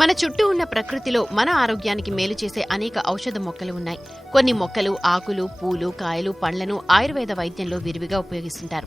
మన చుట్టూ ఉన్న ప్రకృతిలో మన ఆరోగ్యానికి మేలు చేసే అనేక ఔషధ మొక్కలు ఉన్నాయి. కొన్ని మొక్కలు ఆకులు పూలు కాయలు పండ్లను ఆయుర్వేద వైద్యంలో విరివిగా ఉపయోగిస్తుంటారు.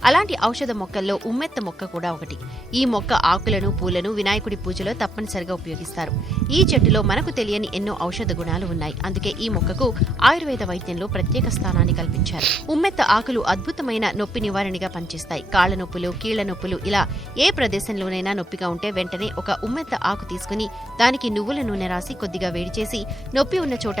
అలాంటి ఔషధ మొక్కల్లో ఉమ్మెత్త మొక్క కూడా ఒకటి. ఈ మొక్క ఆకులను పూలను వినాయకుడి పూజలో తప్పనిసరిగా ఉపయోగిస్తారు. ఈ చెట్టులో మనకు తెలియని ఎన్నో ఔషధ గుణాలు ఉన్నాయి. అందుకే ఈ మొక్కకు ఆయుర్వేద వైద్యంలో ప్రత్యేక స్థానాన్ని కల్పించారు. ఉమ్మెత్త ఆకులు అద్భుతమైన నొప్పి నివారణగా పనిచేస్తాయి. కాళ్ళ నొప్పులు కీళ్ళ నొప్పులు ఇలా ఏ ప్రదేశంలోనైనా నొప్పిగా ఉంటే వెంటనే ఒక ఉమ్మెత్త ఆకు తీసుకుని దానికి నువ్వుల నూనె రాసి కొద్దిగా వేడి చేసి నొప్పి ఉన్న చోట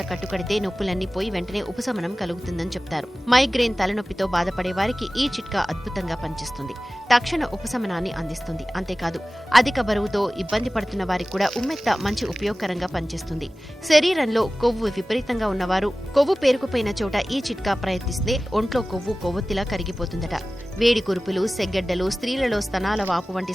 కట్టుకడితే నొప్పులన్నీ పోయి వెంటనే ఉపశమనం కలుగుతుందని చెప్తారు. మైగ్రేన్ తలనొప్పితో బాధపడే వారికి ఈ చిట్కా అద్భుతంగా పనిచేస్తుంది. తక్షణ ఉపశమనాన్ని అందిస్తుంది. అంతేకాదు అధిక బరువుతో ఇబ్బంది పడుతున్న వారికి కూడా ఉమ్మెత్త మంచి ఉపయోగకరంగా పనిచేస్తుంది. శరీరంలో కొవ్వు విపరీతంగా ఉన్నవారు కొవ్వు పేరుకుపోయిన చోట ఈ చిట్కా ప్రయత్నిస్తే ఒంట్లో కొవ్వు కొవ్వొత్తిలా కరిగిపోతుందట. వేడి కురుపులు సెగ్గడ్డలు స్త్రీలలో స్తనాల వాపు వంటి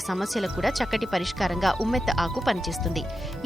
సమస్యలకు కూడా చక్కటి పరిష్కారంగా ఉమ్మెత్త ఆకు పనిచేస్తుంది.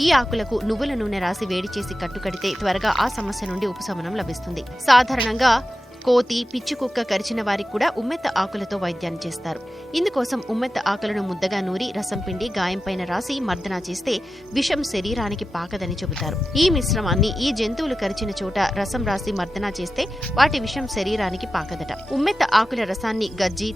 ఈ ఆకులకు నువ్వుల నూనె రాసి వేడి చేసి కట్టుకడితే త్వరగా ఆ సమస్య నుండి ఉపశమనం లభిస్తుంది. సాధారణంగా కోతి పిచ్చి కుక్క కరిచిన వారికి కూడా ఉమ్మెత్త ఆకులతో వైద్యాన్ని చేస్తారు. ఇందుకోసం ఉమ్మెత్త ఆకులను ముద్దగా నూరి రసం పిండి గాయంపైన రాసి మర్దన చేస్తే విషం శరీరానికి పాకదని చెబుతారు. ఈ మిశ్రమాన్ని ఈ జంతువులు కరిచిన చోట రసం రాసి మర్దన చేస్తే వాటి విషం శరీరానికి పాకదట. ఉమ్మెత్త ఆకుల రసాన్ని గజ్జి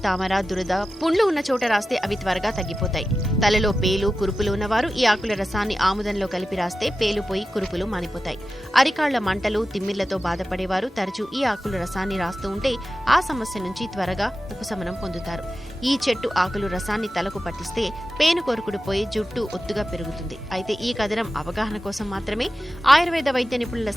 తామర దురద పుండ్లు ఉన్న చోట రాస్తే అవి త్వరగా తగ్గిపోతాయి. తలలో పేలు కురుపులు ఉన్నవారు ఈ ఆకుల రసాన్ని ఆముదంలో కలిపి రాస్తే పేలు పోయి కురుపులు మానిపోతాయి. అరికాళ్ళ మంటలు తిమ్మిళ్ళతో బాధపడేవారు తరచూ ఈ ఆకుల రసాన్ని రాస్తూ ఉంటే ఆ సమస్య నుంచి త్వరగా ఉపశమనం పొందుతారు. ఈ చెట్టు ఆకులు రసాన్ని తలకు పట్టిస్తే పేను కొరుకుడు పోయి జుట్టు ఒత్తుగా పెరుగుతుంది. అయితే ఈ కథనం అవగాహన కోసం మాత్రమే ఆయుర్వేద వైద్య నిపుణుల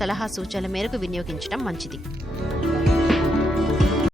సలహా సూచనల మేరకు వినియోగించడం మంచిది.